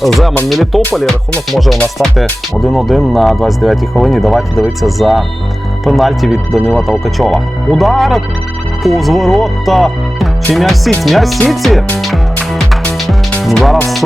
Земан Мелітополі. Рахунок може у нас стати 1-1 на 29-й хвилині. Давайте дивитися за пенальті від Данила Толкачова. Удар повз ворота. Чи м'яч сіті? М'яч сіті. Зараз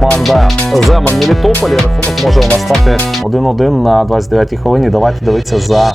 команда Земан Мелітополі. Рахунок може у нас стати 1-1 на 29-й хвилині. Давайте дивитися за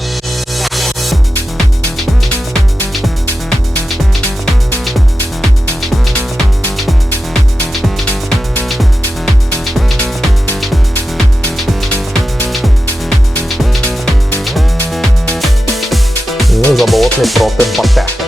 Ну, Заболотний проти Батеха.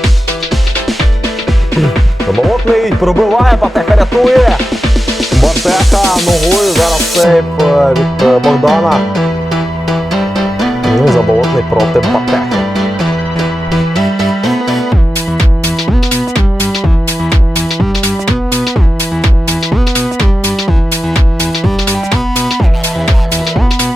Заболотний пробиває, Батеха рятує. Батеха ногою зараз сейф е, від е, Богдана. Ну, Заболотний проти Батехи.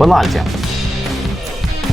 Пенальті.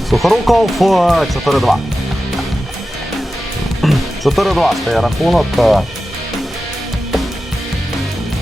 Сухоруков е, 4-2. 4-2 стає рахунок.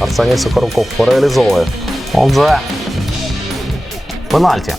Арсеній Сухоруков реалізовує. Отже. Пенальті.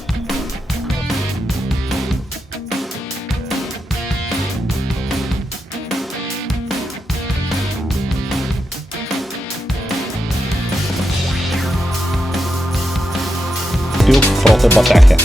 Пюк проти Батехи.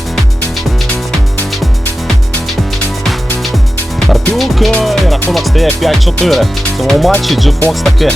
Карпюк е, і рахунок стає 5-4. В цьому матчі G-Fox таки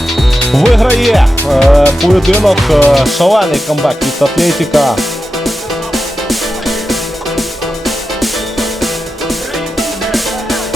виграє е, поєдинок. Е, шалений камбек від Атлетіка.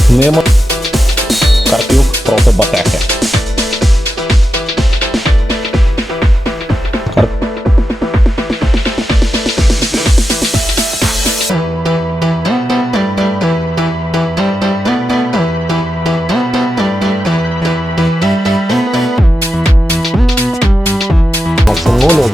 Нимо Карпюк проти Батехи.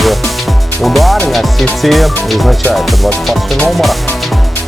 Максим Нуль вже удар, на сітці відзначається 21 номер.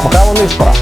Михайло Нишпора.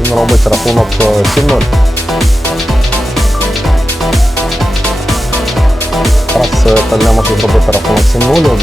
Він робить рахунок е, 7-0. Зараз Тальня може зробити рахунок 7-0,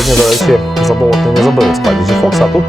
Сьогодні, до речі, заболотний не забив у складі G-Fox, а тут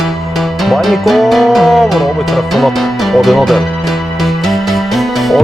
Бальніков робить рахунок 1-1.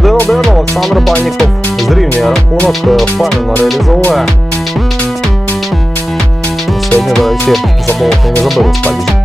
1-1 Олександр Бальніков зрівнює рахунок, е, впевнено реалізовує. Сьогодні, до речі, заболотний не забив у складі.